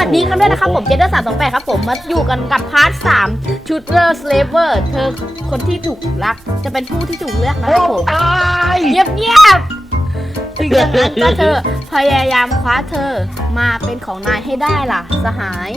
วัสดีครับด้วยนะครับ ผมเจเดอร์สามสองแปดครับผมมาอยู่กันกับพาร์ทสามชุดเลอร์สเลเวอร์เธอคนที่ถูกรัก จะเป็นผู้ที่ถูกเลือกนะครับผมตายเงียบเงียบๆถึงอย่างนั้นก็เธอพยายามคว้าเธอมาเป็นของนายให้ได้ล่ะ สหาย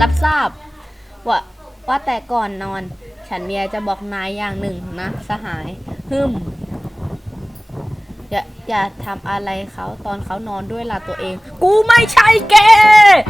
รับทราบ ว่าว่าแต่ก่อนนอน ฉันเมียจะบอกนายอย่างหนึ่งนะ สหายฮึม อย่าอย่าทำอะไรเขาตอนเขานอนด้วยล่ะตัวเอง กูไม่ใช่เกย์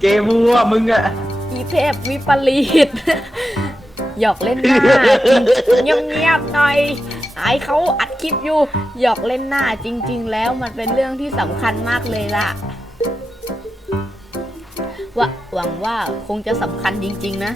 เกมวัวมึงอะอีเทพวิปริต หยอกเล่นหน้าเงียบเงียบๆหน่อยไอายเขาอัดคลิปอยู่ หยอกเล่นหน้าจริง ๆ แล้วมันเป็นเรื่องที่สำคัญมากเลยล่ะว่าหวังว่าคงจะสำคัญจริง ๆ นะ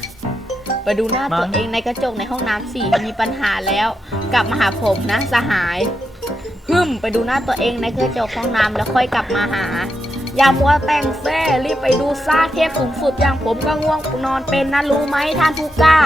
ไปดูหน้าตัวเองในกระจกในห้องน้ำสิมีปัญหาแล้ว กลับมาหาผมนะสหายฮึมไปดูหน้าตัวเองในกระจกห้องน้ำแล้วค่อยกลับมาหา อย่ามัวแต่งแซ่รีบไปดูซ่าเทพสูงสุดอย่างผมก็ง่วงนอนเป็นนะรู้ไหมท่านผู้กล้า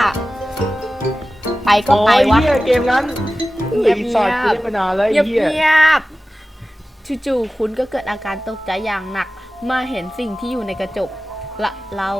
ไปก็ไปโอ้ยวะเฮียเกมนั้นเงียบๆรีสอร์ทกูเล่นมานานแล้วไอ้เงียบเฮียเงียบๆจู่ๆคุณก็เกิดอาการตกใจอย่างหนักเมื่อเห็นสิ่งที่อยู่ในกระจกละเรา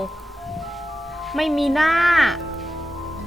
ไม่มีหน้า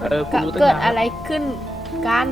เออกูกะรู้ตั้งเกิดนานอะไรขึ้นกัน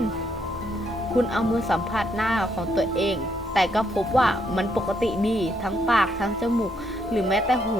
คุณเอามือสัมผัสหน้าของตัวเอง แต่ก็พบว่ามันปกติดีทั้งปากทั้งจมูก หรือแม้แต่หู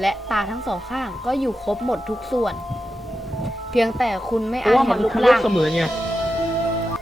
และตาทั้งสองข้างก็อยู่ครบหมดทุกส่วน เพียงแต่คุณไม่เพอาราะจว่าเห็มันนรูปคือเลือร่าดงเสมอไง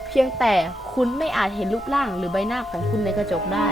เพียงแต่คุณไม่อาจเห็นรูปร่างหรือใบหน้าของคุณในกระจกได้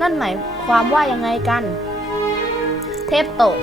นั่นหมายความว่ายังไงกัน เทพโตะ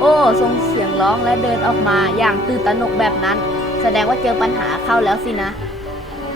โอ้ทรงเสียงร้องและเดินออกมาอย่างตื่นตระหนกแบบนั้น แสดงว่าเจอปัญหาเข้าแล้วสินะ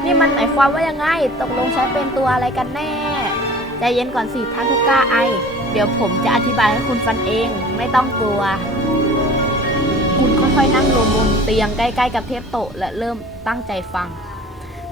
นี่มันหมายความว่ายังไง ตกลงใช้เป็นตัวอะไรกันแน่ ใจเย็นก่อนสิท่านผู้กล้าไอ เดี๋ยวผมจะอธิบายให้คุณฟังเอง ไม่ต้องกลัว คุณค่อยๆนั่งลงบนเตียงใกล้ๆกับเทพโตะและเริ่มตั้งใจฟัง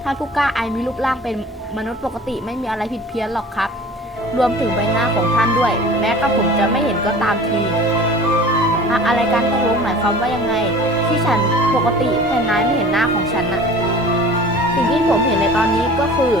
ท่านผู้กล้าไอมีรูปร่างเป็นมนุษย์ปกติไม่มีอะไรผิดเพี้ยนหรอกครับ รวมถึงใบหน้าของท่านด้วย แม้กระผมจะไม่เห็นก็ตามที อะอะไรการตกลงหมายความว่ายังไง ที่ฉันปกติแต่นายไม่เห็นหน้าของฉันน่ะสิ่งที่ผมเห็นในตอนนี้ก็คือ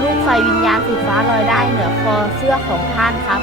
ลูกไฟวิญญาณสีฟ้าลอยได้เหนือคอเสื้อของท่านครับ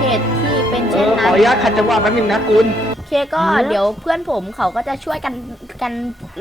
เหตุที่เป็นเอเช่นอขนั้อนอนุญาตขัดจังหวะแป๊บนึงนะคุณโอเคก็เดี๋ยวเพื่อนผมเขาก็จะช่วยกันกัน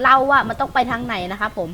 เล่าว่ามันต้องไปทางไหนนะครับผม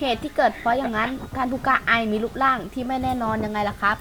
เหตุที่เกิดเพราะอย่างนั้นท่านผู้กล้าไอมีรูปร่างที่ไม่แน่นอนยังไงล่ะครับ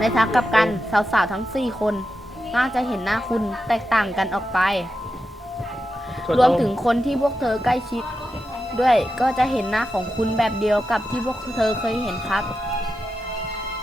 ในทางกลับกันสาวๆทั้ง 4 คนน่าจะเห็นหน้าคุณแตกต่างกันออกไป รวมถึงคนที่พวกเธอใกล้ชิด ด้วยก็จะเห็นหน้าของคุณแบบเดียวกับที่พวกเธอเคยเห็นครับ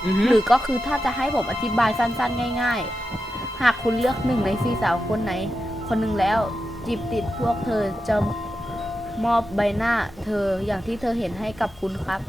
อือฮึหรือก็คือถ้าจะให้ผมอธิบายสั้นๆ ง่าย ๆ หากคุณเลือกหนึ่งในสี่สาวคนไหน คนหนึ่งแล้วจีบติดพวกเธอจะมอบใบหน้าเธออย่างที่เธอเห็นให้กับคุณครับ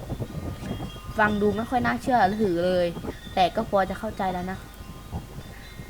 ฟังดูไม่ค่อยน่าเชื่อถือเลย แต่ก็พอจะเข้าใจแล้วนะ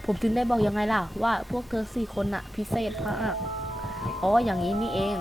ผมถึงได้บอกยังไงล่ะ ว่าพวกเธอสี่คนน่ะ พิเศษมากอ๋ออย่างนี้นี่เอง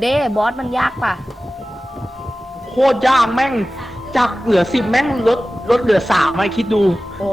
เด้บอสมันยากป่ะ โคตรยากแม่ง จากเหลือสิบแม่งลดลดเหลือสามไอ้คิดดู โอ้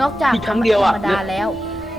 นอกจากอีกครั้งเดียวอะธรรมดาแล้ว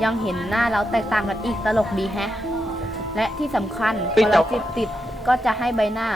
ยังเห็นหน้าเราแตกต่างกันอีกตลกดีแฮะ และที่สำคัญพอเราติดติดก็จะให้ใบหน้า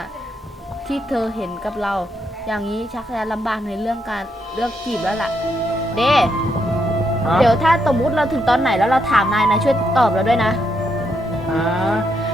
ที่เธอเห็นกับเรา อย่างนี้ชักจะลำบากในเรื่องการเลือกจีบแล้วล่ะ เด้ฮะเดี๋ยวถ้าสมมุติเราถึงตอนไหนแล้วเราถามนายนะช่วยตอบเราด้วยนะ อ่า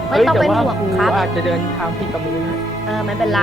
ไม่ต้องเป็นห่วงฮ้ยครับแต่ว่ากูอาจจะเดินทางผิดกับมึงนะเออไม่เป็นไร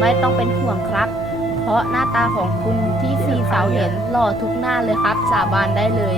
ไม่ต้องเป็นห่วงครับ เพราะหน้าตาของคุณที่สี่สาวเห็นหล่อทุกหน้าเลยครับ สาบานได้เลย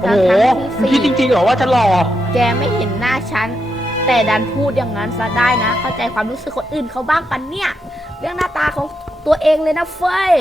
โอ้โหทั้งๆมึงคิดจที่สี่ริงๆเหรอว่าจะหล่อแกไม่เห็นหน้าฉัน แต่ดันพูดอย่างนั้นซะได้นะ เข้าใจความรู้สึกคนอื่นเขาบ้างปันเนี่ย เรื่องหน้าตาของตัวเองเลยนะเฟย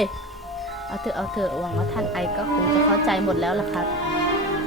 เอาเถอะเอาเถอะหวังว่าท่านไอก็คงจะเข้าใจหมดแล้วล่ะครับ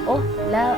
โอ้แล้ว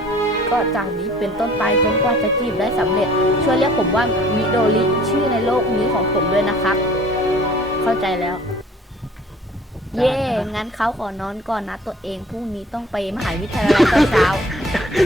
ก็จากนี้เป็นต้นไปจนกว่าจะจีบได้สำเร็จ ช่วยเรียกผมว่ามิโดริชื่อในโลกนี้ของผมด้วยนะครับ เข้าใจแล้ว เย่งั้นเขาขอนอนก่อนนะตัวเองพรุ่งนี้ต้องไปมหาวิทยาลัยตอนเช้า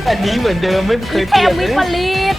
อันนี้เหมือนเดิมไม่เคยแถเปลี่ยมนวิเลยปริต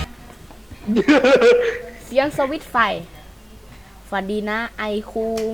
เสียงสวิตไฟฝันดีนะ ไอคุง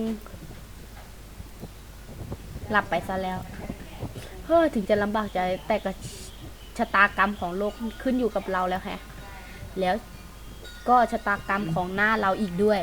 หลับไปซะแล้ว เฮ้อถึงจะลำบากใจแต่ก็ชะตากรรมของโลกขึ้นอยู่กับเราแล้วแฮะ แล้วก็ชะตากรรมของหน้าเราอีกด้วย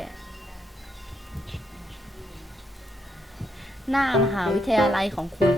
หน้ามหาวิทยาลัยของคุณ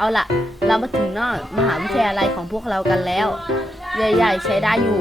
เอาละเรามาถึงน้ามหาวิทยาลัยของพวกเรากันแล้ว ใหญ่ๆใช้ได้อยู่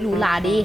หรูหราดี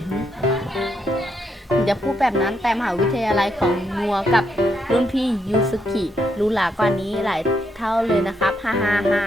ถึงจะพูดแบบนั้นแต่มหาวิทยาลัยของนัวกับรุ่นพี่ยูสุกิหรูหรากว่านี้หลายเท่าเลยนะครับฮ่าฮ่าฮ่า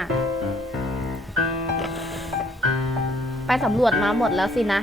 ไปสำรวจมาหมดแล้วสินะ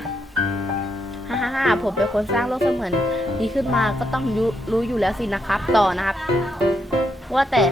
ฮ่าฮ่าฮ่าผมเป็นคนสร้างโลกเสมือนนี้ขึ้นมาก็ต้องรู้อยู่แล้วสินะครับ ต่อนะครับ ว่าแต่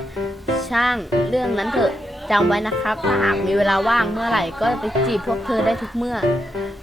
ช่างเรื่องนั้นเถอะจำไว้นะครับถ้าหากมีเวลาว่างเมื่อไหร่ก็ไปจีบพวกเธอได้ทุกเมื่อ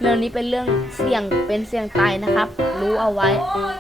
เรื่องนี้เป็นเรื่องเสี่ยงเป็นเสี่ยงตายนะครับ รู้เอาไว้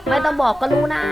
ไม่ต้องบอกก็รู้นะ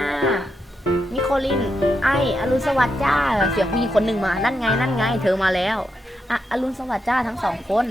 นิโคลิน ไออรุณสวัสดิ์จ้า เสียงผู้หญิงคนหนึ่งมา นั่นไง นั่นไง เธอมาแล้วอะอรุณสวัสดิ์จ้าทั้งสองคน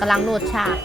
กำลังโหลดฉาก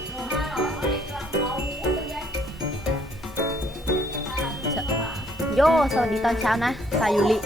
โยสวัสดีตอนเช้านะ ซายุริ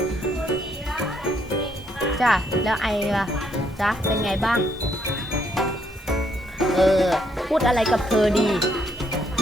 จ้าแล้วไอล่ะจ้าเป็นไงบ้าง เออ พูดอะไรกับเธอดี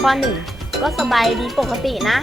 ข้อหนึ่งก็สบายดีปกตินะ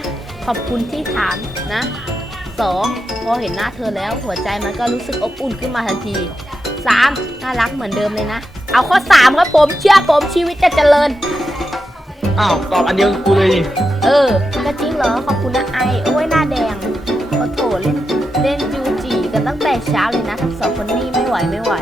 ขอบคุณที่ถามนะสองพอเห็นหน้าเธอแล้วหัวใจมันก็รู้สึกอบอุ่นขึ้นมาทันทีสามน่ารักเหมือนเดิมเลยนะ เอาข้อสามครับผมเชื่อผมชีวิตจะเจริญ อ้าวตอบอันเดียวกับกูเลยดิเออก็จริงเหรอขอบคุณนะไอโอ้ยหน้าแดงโอ้โถเล่นเล่นจูจีกัน ตั้งแต่เช้าเลยนะทั้งสองคนนี่ไม่ไหวไม่ไหว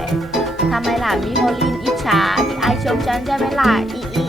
ทำไมล่ะมิโฮลินอิจฉาที่ไอชมฉันใช่ไหมล่ะอีอี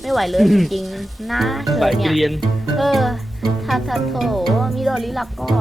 ไม่ไหวเลยจริงๆนะเธสาอยเนี่ยเรียนเออถ้าถ้าโถมิโดริลักก็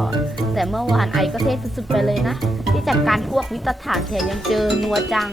แต่เมื่อวานไอก็เท่สุดๆไปเลยนะ ที่จัดการพวกวิตฐานแถมยังเจอนัวจัง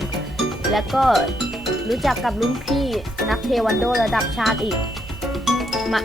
แล้วก็รู้จักกับรุ่นพี่นักเทควันโดระดับชาติอีกมา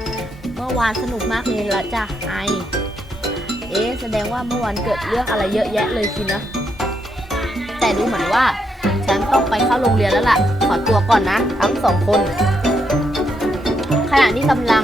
เมื่อวานสนุกมากเลยละจ้ะไอเอ๊ะแสดงว่าเมื่อวานเกิดเรื่องอะไรเยอะแยะเลยสินะ แต่ดูเหมือนว่า ฉันต้องไปเข้าโรงเรียนแล้วล่ะ ขอตัวก่อนนะ ทั้งสองคน ขณะที่กำลัง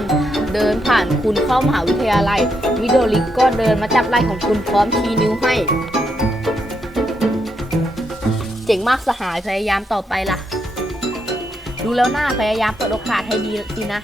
เดินผ่านคุณเข้ามหาวิทยาลัย วิโดริกก็เดินมาจับไหล่ของคุณพร้อมชี้นิ้วให้ เจ๋งมากสหายพยายามต่อไปล่ะ ดูแล้วหน้าพยายามเปิดโอกาสให้ดีสินะ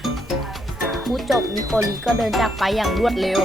พูดจบนิโคลีก็เดินจากไปอย่างรวดเร็ว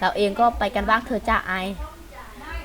เราเองก็ไปกันบ้างเธอจ้าไอ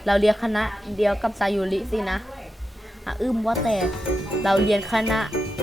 เราเรียนคณะเดียวกับซายุริสินะอะอึ้มว่าแต่เราเรียนคณะ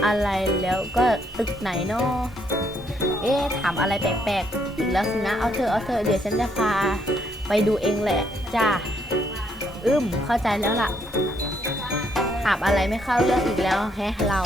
อะไรแล้วก็ตึกไหนเนาะเอ๊ะถามอะไรแปลกๆอีกแล้วสินะ เอาเธอเอาเธอเดี๋ยวฉันจะพาไปดูเองแหละจ้าอึ้มเข้าใจแล้วล่ะถามอะไรไม่เข้าเรื่องอีกแล้วแฮะเรา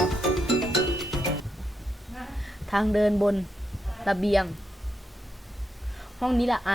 ทางเดินบนระเบียง ห้องนี้ละไอ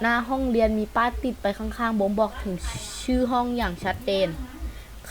หน้าห้องเรียนมีป้ายติดไปข้างๆบ่งบอกถึงชื่อห้องอย่างชัดเจน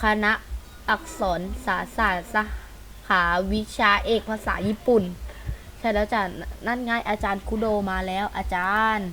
คณะอักษรศาสตร์สาขาวิชาเอกภาษาญี่ปุ่น ใช่แล้วจ้ะนั่นไงอาจารย์คุโดมาแล้วอาจารย์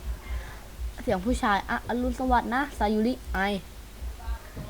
เสียงผู้ชายอะอรุณสวัสดิ์นะซายุริไอ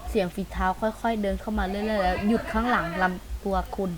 เสียงฝีเท้าค่อยๆ เดินเข้ามาเรื่อยๆแล้วหยุดข้างหลังลำตัวคุณ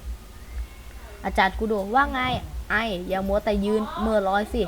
อาจารย์กุโดว่าไง ไออย่ามัวแต่ยืนเมื่อร้อยสิ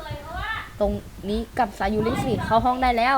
ตรงนี้กับสายุริสิเข้าห้องได้แล้ว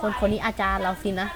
คนคนนี้อาจารย์เราสินะ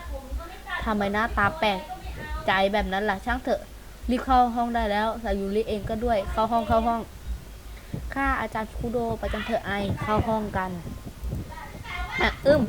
ทำไมหน้าตาแปลกใจแบบนั้นล่ะช่างเถอะรีบเข้าห้องได้แล้วสายุริเองก็ด้วยเข้าห้องเข้าห้องข้าอาจารย์คุโดไปกันเถอะไอเข้าห้องกันอะอึ้ม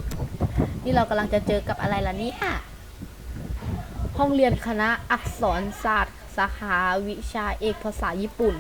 นี่เรากำลังจะเจอกับอะไรล่ะนี่ยห้องเรียนคณะอักษรศาสตร์ สาขาวิชาเอกภาษาญี่ปุ่น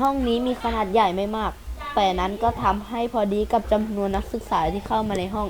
ห้องนี้มีขนาดใหญ่ไม่มาก แต่นั้นก็ทำให้พอดีกับจำนวนนักศึกษาที่เข้ามาในห้อง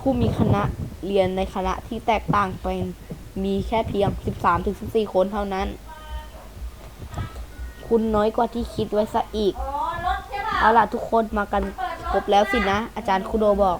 ผู้มีคณะเรียนในคณะที่แตกต่างไปมีแค่เพียง 13-14 คนเท่านั้น คุณน้อยกว่าที่คิดไว้ซะอีก เอาล่ะทุกคนมากันครบแล้วสินะ อาจารย์คุโดบอก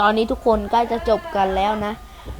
ตอนนี้ทุกคนใกล้จะจบกันแล้วนะ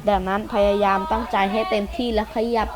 ดังนั้นพยายามตั้งใจให้เต็มที่และขยับ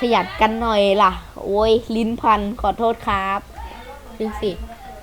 ขยันกันหน่อยล่ะ โอ้ยลิ้นพันขอโทษครับจริงสิ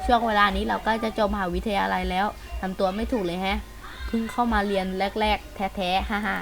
ช่วงเวลานี้เรากล้จะจบมหาวิทยาลัยแล้วทำตัวไม่ถูกเลยแฮะเพิ่งเข้ามาเรียนแรก ๆ แท้ๆฮ่าฮ่า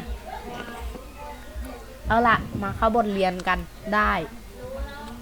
เอาละมาเข้าบทเรียนกันได้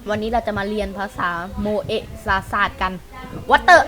วันนี้เราจะมาเรียนภาษาโมเอะซาศาสตร์กันวัตเตอร์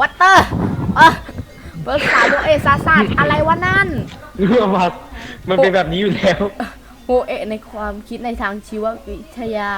วัตเตอร์เออภาษาโมเอะซาศาสตร์อะไรวะนั่นเรื่องมามันเป็นแบบนี้อยู่แล้ว โมเอะในความคิดในทางชีววิทยา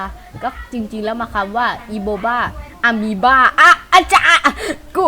ก็จริง ๆ แล้วมาคำว่าอีโบบาอะมีบ้าอะอาจารย์กู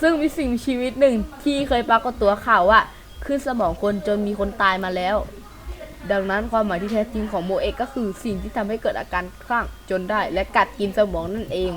ซึ่งมีสิ่งมีชีวิตหนึ่งที่เคยปรากฏตัวข่าวว่าขึ้นสมองคนจนมีคนตายมาแล้ว ดังนั้นความหมายที่แท้จริงของโมเอะก็คือสิ่งที่ทำให้เกิดอาการคลั่งจนได้ และกัดกินสมองนั่นเอง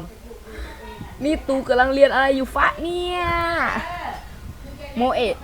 นี่ตูกำลังเรียนอะไรอยู่ฟะเนี่ย โมเอะ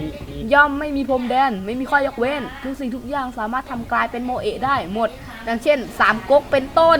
ย่อมไม่มีพรมแดน ไม่มีข้อยกเว้น ทุกสิ่งทุกอย่างสามารถทำกลายเป็นโมเอะได้หมดดังเช่นสามก๊กเป็นต้น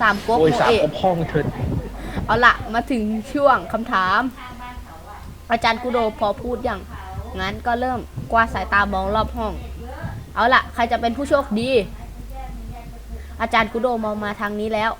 สามก๊กโอ้ยโมสามเอะ อบห้องเถิดเอาละมาถึงช่วงคำถาม อาจารย์กุโดพอพูดอย่างงั้นก็เริ่มกวาดสายตามองรอบห้อง เอาละใครจะเป็นผู้โชคดี อาจารย์กุโดมองมาทางนี้แล้ว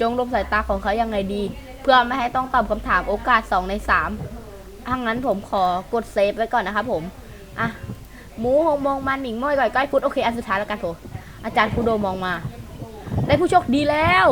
จงลมสายตาของเขายังไงดี เพื่อไม่ให้ต้องตอบคำถามโอกาส 2 ใน 3 ถ้างั้นผมขอกดเซฟไว้ก่อนนะครับผมอะหมูหงมองมันหนิงม้อยก่อยก้อยพุดโอเคอันสุดท้ายแล้วกันโถอาจารย์คุโดมองมา ได้ผู้โชคดีแล้ว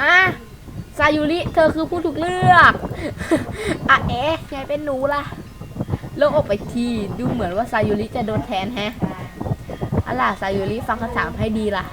อะซายุริเธอคือผู้ถูกเลือกอะเอ๊ะยายเป็นหนูล่ะโลกออกไปทีดูเหมือนว่าซายุริจะโดนแทนแฮะอะล่ะซายุริฟังคำถามให้ดีล่ะ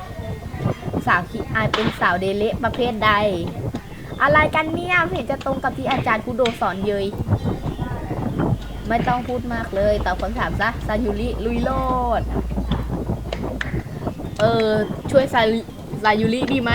สาวขี้อายเป็นสาวเดเลประเภทใด อะไรกันเนี่ยเห็นจะตรงกับที่อาจารย์คุโดสอนเยย ไม่ต้องพูดมากเลยตอบคำถามซะซายุริลุยโลด เออช่วยซายุซายุริดีไหม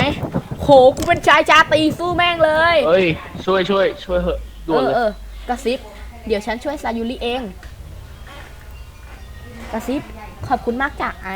โหกูเป็นชายชาตรีสู้แม่งเลยเอ้ย ช่วยช่วยช่วยเหอะด่วนเอเลอยเออกระซิบ เดี๋ยวฉันช่วยซายุริเอง กระซิบ ขอบคุณมากจากไอ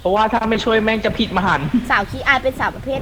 เพราะว่าถ้าไม่ช่วยแม่งจะผิดมหันต์สาวขี้อายเป็นสาวประเภท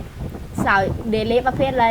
สาวเดเลประเภทอะไร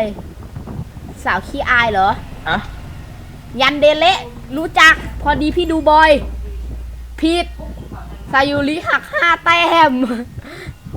สาวขี้อายเหรอ อะยันเดเละ รู้จักพอดีพี่ดูบอยผิดซายุริหักห้าแต้ม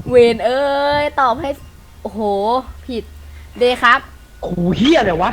เวนเอ้ย ตอบให้ โอ้โห ผิด เดครับกูเฮียอะไรวะ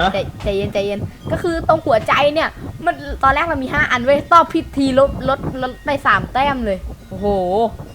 ฮะใจใจเย็นใจเย็น ก็คือตรงหัวใจเนี่ย มันตอนแรกมันมีห้าอันเว้ย ตอบผิดทีลดลดลดไปสามแต้มเลย โอ้โห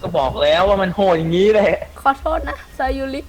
ก็บอกแล้วว่ามันโหดอย่างนี้แหละ ขอโทษนะซายุริ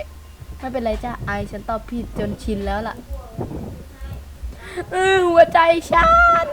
ไม่เป็นไรจ้ะไอฉันตอบผิดจนชินแล้วล่ะ เออหัวใจฉัน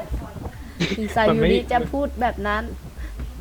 ถึงซายุริจะพูดแบบนั้น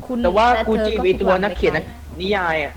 คุณแต่ว่ากูเธอจีก็วีผิดตัหววังนักเขียนล็นะอยนิยายอะ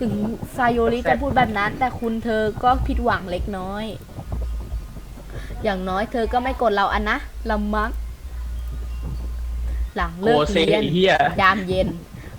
ถึงซายุริจะพูดแบบนั้น แต่คุณเธอก็ผิดหวังเล็กน้อย อย่างน้อยเธอก็ไม่กดเราอันนะละมังหลังโกเลิกเซเรียนไอ้เฮียยามเย็น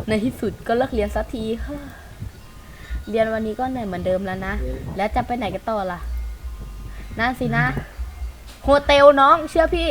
ในที่สุดก็เลิกเรียนสักทีเฮ้อเรียนวันนี้ก็เหนื่อยเหมือนเดิมแล้วนะ แล้วจะไปไหนกันต่อล่ะนั่นสินะ โฮเทลน้องเชื่อพี่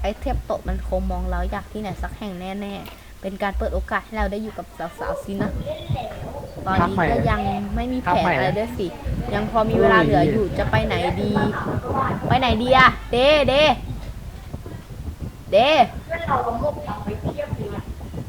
ไอ้เทพโตมันคงมองเราอยากที่ไหนสักแห่งแน่ๆ เป็นการเปิดโอกาสให้เราได้อยู่กับสาวๆสินะ ตอนนี้ก็ยังไม่มีแผนอะไรด้วยสิ ยังพอมีเวลาเหลืออยู่จะไปไหนดี ไปไหนดีอะเดเดเด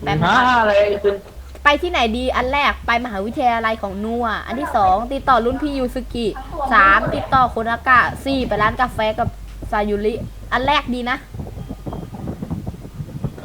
แป๊บนะอะไรคือ ไปที่ไหนดีอันแรกไปมหาวิทยาลัยของนัว อันที่สองติดต่อรุ่นพี่ยูสุกิสามติดต่อโคนอากะสี่ไปร้านกาแฟกับซายุริอันแรกดีนะ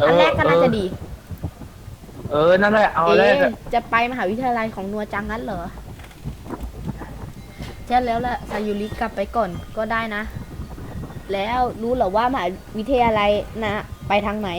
อันแรกก็น่าจะดี เออ นั่นแหละ เอาแรเอ๊ะกอะจะไปมหาวิทยาลัยของนัวจังงั้นเหรอใช่แล้วแหละซายุริกลับไปก่อนก็ได้นะ แล้วรู้เหรอว่ามหาวิทยาลัยนะ ไปทางไหน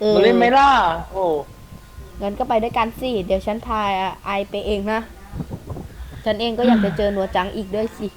เออ มาเล่นไหมล่ะ โอ้ งั้นก็ไปด้วยกันสิ เดี๋ยวฉันพาไอไปเองนะ ฉันเองก็อยากจะเจอนัวจังอีกด้วยสิ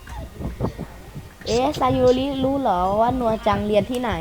เอ๊ะซายุริรู้เหรอว่านัวจังเรียนที่ไหน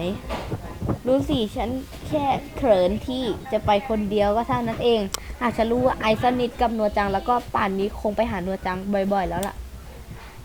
รู้สิ ฉันแค่เขินที่จะไปคนเดียวก็เท่านั้นเองหากฉันรู้ว่าไอสนิทกับนัวจังแล้วก็ป่านนี้คงไปหานัวจังบ่อย ๆ แล้วล่ะ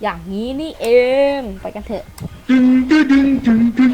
อย่างนี้นี่เอง ไปกันเถอะ ดึงดึงดึงดึงดึง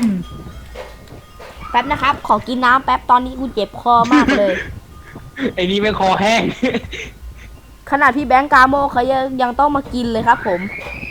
แป๊บนะครับ ขอกินน้ำแป๊บตอนนี้กูเจ็บคอมากเลย ไอ้นี่ไม่คอแห้ง ขนาดพี่แบงค์กาโมเขายังยังต้องมากินเลยครับ ผม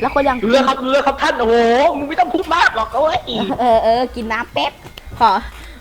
แล้วก็ยังเรือครับเรือครับท่านโอ้โหมึงไม่ต้องพูดมากหรอกเอาไว้ยเออเออกินน้ำแป๊บขอ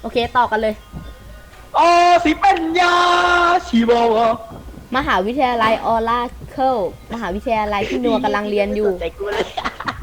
โอเคต่อกันเลยอ๋อสิเป็นยาชีโบะมหาวิทยาลัยออราเคิลมหาวิทยาลัยที่นัวกำลังเรียนอยู่ ใจกูเลย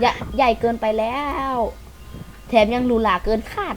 ใหญ่ใหญ่เกินไปแล้ว แถมยังหรูหราเกินคาด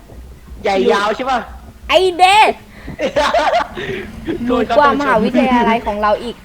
ใหญ่ยาวใช่ป่ะ ไอเด หรูกว่ามหาวิทยาลัยของเราอีก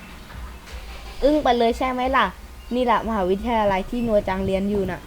อึ้งไปเลยใช่ไหมล่ะ นี่แหละมหาวิทยาลัยที่นัวจังเรียนอยู่น่ะ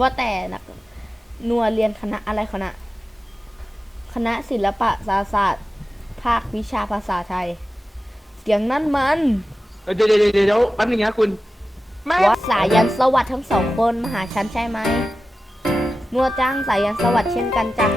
ว่าแต่นะนัวเรียนคณะอะไรคณะ คณะศิลปะศาสตร์ ภาควิชาภาษาไทย เสียงนั่นมันเออเดี๋ยวเดี๋ยวเดี๋ยวเดี๋ยวแป๊บนึงนะคุณแม่ว่าสายันสวัสดิ์ทั้งสองคนมาหาฉันใช่ไหมนัวจ้างสายันสวัสดิ์เช่นกันจ้ะ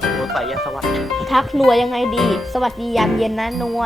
โอ้ใส่ยาสวัสดิ์ทักนัวยังไงดี สวัสดียามเย็นนะนัว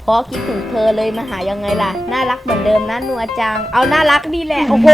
เพราะคิดถึงเธอเลยมาหายังไงล่ะ น่ารักเหมือนเดิมนะนัวจัง เอาน่ารักนี่แหละ โอ้โห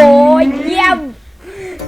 เยี่ยม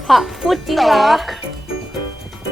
พอพูดจริงเหรอ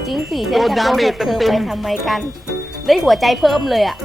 จริงสิฉันจะโกหกเธอไปทำไมกัน ได้หัวใจเพิ่มเลยอะ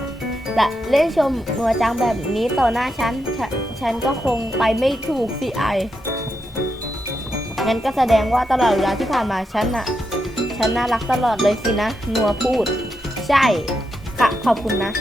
แต่เล่นชมนัวจังแบบนี้ต่อหน้าฉันฉนฉันก็คงไปไม่ถูกสิไองั้นก็แสดงว่าตลอดเวลาที่ผ่านมาฉันอะ ฉันน่ารักตลอดเลยสินะ นัวพูด ใช่ ค่ะ ขอบคุณนะ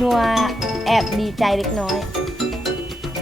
นัวแอบดีใจเล็กน้อย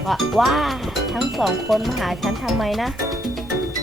ว่าว่าทั้งสองคนมาหาฉันทำไมนะ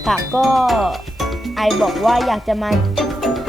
ค่ะก็ไอบอกว่าอยากจะมา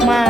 มา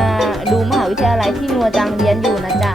ดูมหาวิทยาลัยที่นัวจังเรียนอยู่นะจ๊ะ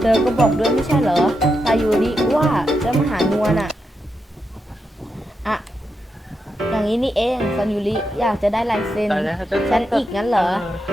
เธอก็บอกด้วยไม่ใช่เหรอตายูริว่าจะมาหานัวน่ะอะ อย่าง นี้นี่เองซันยูริอยากจะได้ลายเซ็นแต่นะจะฉันอีกงั้นเหรอ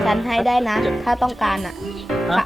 ฉันให้ได้นะ ถ้าต้องการอะฮะ ค่ะ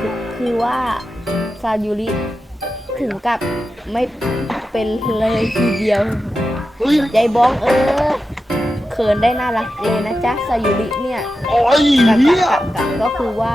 คือคือว่าซายูริถึงกับไม่เป็นเลยทีเดียว เฮ้ยยายบ้องเออ เขินได้น่ารักเองนะจ๊ะซายูริเนี่ย โอ้ยกับเหี้ยกับกับก็คือว่า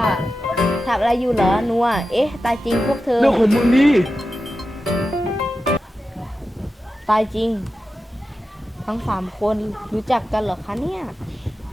ทำอะไรอยู่เหรอนัว เอ๊ะ ตายจริงพวกเธอ เรื่องของมึงนี่ตายจริง ทั้งสามคนรู้จักกันเหรอคะเนี่ย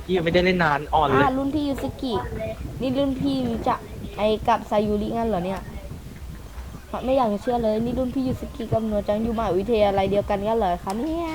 พี่ไม่ได้เล่นนานอ่อนเลอ่ายรุ่นพี่ยูสกิ นี่รุ่นพี่รู้จักไอ้กับซายูริงั้นเหรอเนี่ยไม่อยากจะเชื่อเลย นี่รุ่นพี่ยูสกิกับหนวจังอยู่มหาวิทยาลัยเดียวกันกันเหรอคะเนี่ย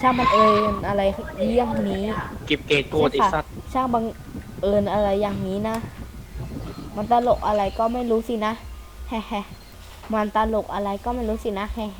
ช่างบังเอิญอะไรเยี่ยงนี้ เก็บเกรดโกรธไอ้สัตว์ช่างบังเอิญอะไรอย่างนี้นะ มันตลกอะไรก็ไม่รู้สินะ แฮะมันตลกอะไรก็ไม่รู้สินะ แฮะ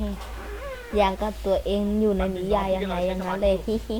อย่างกับตัวเองอยู่ในนิยายยังไงอย่างนั้นเลยฮิฮิ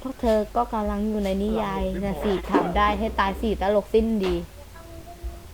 พวกเธอก็กำลังอยู่ในนิยายนะสิทำได้ให้ตายสิตลกสิ้นดี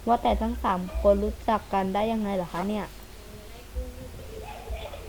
ว่าแต่ทั้งสามคนรู้จักกันได้ยังไงเหรอคะเนี่ย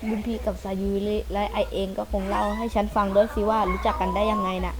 รุ่นพี่กับซายูและไอเองก็คงเล่าให้ฉันฟังด้วยสิว่ารู้จักกันได้ยังไงน่ะ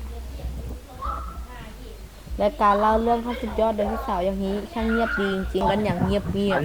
และการเล่าเรื่องขั้นสุดยอดโดยพี่สาวอย่างนี้ช่างเงียบดีจริงๆกันอย่างเงียบเงียบ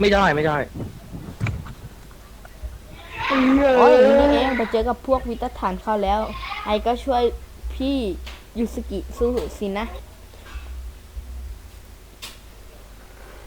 ไม่ได้ไม่ได้ อ๋ออย่างนี้นี่เองไปเจอกับพวกวิตฐานเข้าแล้ว ไอก็ช่วยพี่ยูสกิสู้สินะ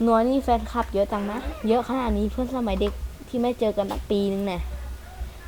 นัวนี่แฟนคลับเยอะจังนะ เยอะขนาดนี้เพื่อนสมัยเด็กที่ไม่เจอกันตั้งปีนึงเนี่ย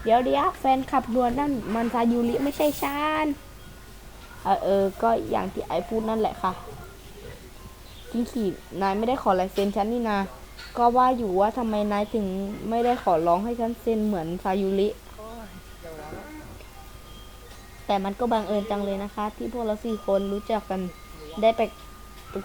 เดี๋ยวเดี๋ยวแฟนคลับนวนั่นมันซายูริไม่ใช่ชานเออเออ ก็อย่างที่ไอพูดนั่นแหละค่ะจริงขีนายไม่ได้ขอลายเซ็นฉันนี่นา ก็ว่าอยู่ว่าทำไมนายถึงไม่ได้ขอร้องให้ฉันเซ็นเหมือนซายุริ แต่มันก็บังเอิญจังเลยนะคะ ที่พวกเราสี่คนรู้จักกันได้แปลก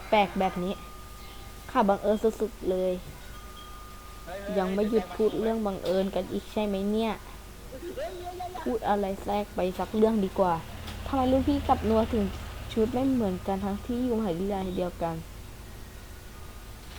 แปลกแบบนี้ ค่ะบังเอิญสุดๆเลย ยังไม่หยุดพูดเรื่องบังเอิญกันอีกใช่ไหมเนี่ย พูดอะไรแทรกไปสักเรื่องดีกว่าทำไมรุ่นพี่กับนัวถึงชุดไม่เหมือนกันทั้งที่อยู่มหาวิทยาลัยเดียวกัน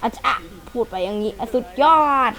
อาจารย์พูดไปอย่างนี้อะสุดยอด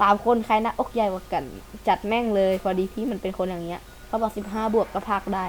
สามคนใครหนะอกใหญ่กว่ากัน จัดแม่งเลย พอดีพี่มันเป็นคนอย่างเงี้ยเขาบอกสิบห้าบวกก็พักได้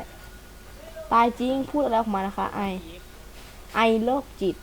ตายจริงพูดอะไรออกมานะคะ ไอ ไอโรคจิต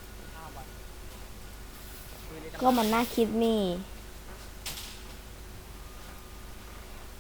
ก็มันน่าคิดนี่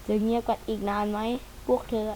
จะเงียบกันอีกนานไหมพวกเธอ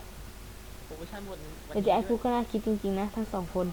แต่ที่ไอพูดก็น่าคิดจริงๆนะ ทั้งสองคน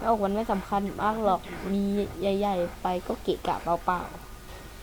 โลกมันไม่สำคัญมากหรอก มีใหญ่ ๆ ไปก็เกะกะเปล่า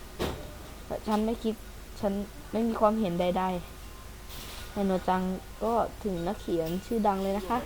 ๆแต่ฉันไม่คิด ฉันไม่มีความเห็นใดๆแต่โนจังก็ถึงนักเขียนชื่อดังเลยนะคะ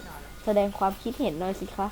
แสดงความคิดเห็นหน่อยสิคะ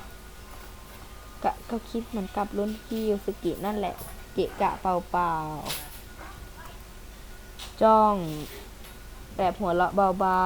กะก็คิดเหมือนกับรุ่นพี่ยูสกินั่นแหละ เกะกะเปล่าๆ จ้องแบบหัวเราะเบา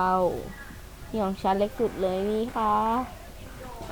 ๆนี่ของฉันเล็กสุดเลยนี่ค่ะ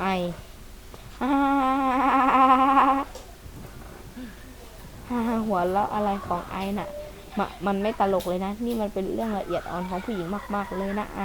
ไอ หัวเราะอะไรของไอน่ะมะมันไม่ตลกเลยนะ นี่มันเป็นเรื่องละเอียดอ่อนของผู้หญิงมาก ๆ เลยนะไอ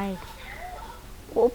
อุ๊บ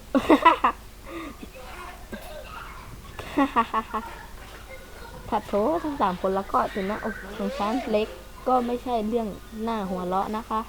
ถัดโถทั้งสามคนแล้วก็ถึงน้าอกของฉันเล็กก็ไม่ใช่เรื่องหน้าหัวเราะนะคะ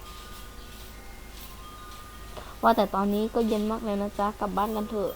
ว่าแต่ตอนนี้ก็เย็นมากเลยนะจ๊ะ กลับบ้านกันเถอะ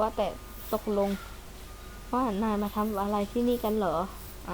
ว่าแต่ตกลง ว่านายมาทำอะไรที่นี่กันเหรอ ไอ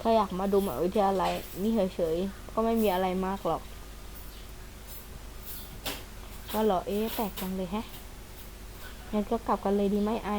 ถ้าอยากมาดูมหาวิทยาลัยนี่เฉยๆ ก็ไม่มีอะไรมากหรอกว่าเหรอ เอ๊ะแปลกจังเลยแฮะ งั้นก็กลับกันเลยดีไหมไอ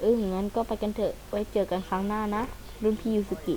เอองั้นก็ไปกันเถอะ ไว้เจอกันครั้งหน้านะ รุ่นพี่ยูสุกิ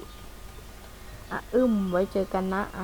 อะอึมไว้เจอกันนะไอ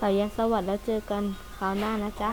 สายันสวัสดิ์แล้วเจอกันคราวหน้านะจ๊ะ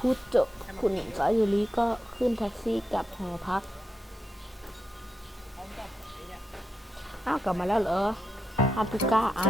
พูดจบคุณสายุริก็ขึ้นแท็กซี่กลับหอพัก อ้าวกลับมาแล้วเหรอฮาปุก้าไอ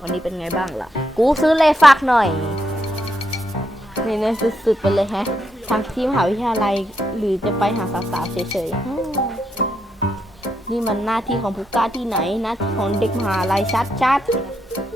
วันนี้เป็นไงบ้างล่ะ กูซื้อเลยฝากหน่อย นี่นี่สุดๆไปเลยแฮะ ทางที่มหาวิทยาลัยหรือจะไปหาสาวๆเฉยๆ นี่มันหน้าที่ของผู้ก้าที่ไหน หน้าที่ของเด็กมหาลัยชัด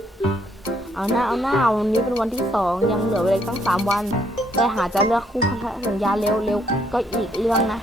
ๆ เอาหน้าเอาหน้าวันนี้เป็นวันที่สองยังเหลือเวลาอีกตั้งสามวัน แต่หาจะเลือกคู่พันธสัญญาเร็วๆก็อีกเรื่องนะ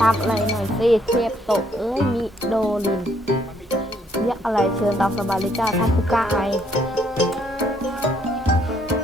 ทำอะไรหน่อยสิเทพโตเอ้ยมิโดรินเรียกอะไรเชิญตามสบายเลยจ้าท่านผู้กล้าไอ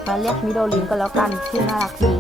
มาเรียกมิโดรินก็แล้วกันชื่อน่ารักดี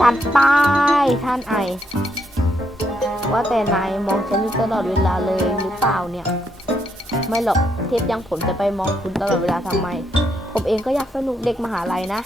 จัดไปท่านไอ ว่าแต่นายมองฉันอยู่ตลอดเวลาเลยหรือเปล่าเนี่ย ไม่หรอกเทพยังผมจะไปมองคุณตลอดเวลาทำไม ผมเองก็อยากสนุกเด็กมหาลัยนะ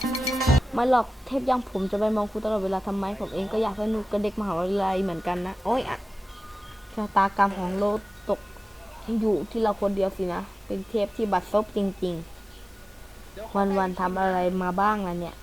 ม่หรอกเทพยังผมจะไปมองคุณตลอดเวลาทำไม ผมเองก็อยากสนุกกับเด็กมหาลัยเหมือนกันนะโอ้ยอะชะตากรรมของโลกตกอยู่ที่เราคนเดียวสินะ เป็นเทพที่บัดซบจริง ๆ วันๆทำอะไรมาบ้างล่ะเนี่ย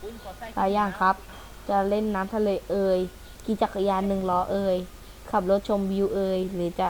คุณขอใส่หลายอย่างครับ จะเล่นน้ำทะเลเอ่ยขี่จักรยานหนึ่งล้อเอ่ยขับรถชมวิวเอ่ยหรือจะ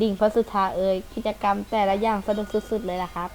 ดิ่งพระสุธาเอ่ยกิจกรรมแต่ละอย่างสนุกสุดๆเลยล่ะครับ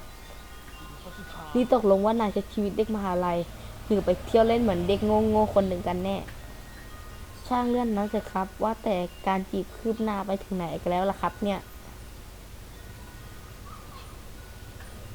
นี่ตกลงว่านายจะชีวิตเด็กมหาลัย หรือไปเที่ยวเล่นเหมือนเด็กโง่ๆคนหนึ่งกันแน่ ช่างเลื่อนนั้นเถอะครับ ว่าแต่การจีบคืบหน้าไปถึงไหนกันแล้วล่ะครับ เนี่ย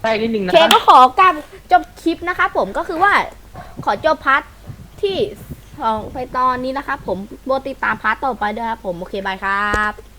ใส่นิดนึงโอนะเคก็ขอกลับจบคลิปนะคะผมก็คือว่าขอจบพาร์ทที่สองไปตอนนี้นะครับผมโปรดติดตามพาร์ทต่อไปด้วยครับผม โอเค บายครับ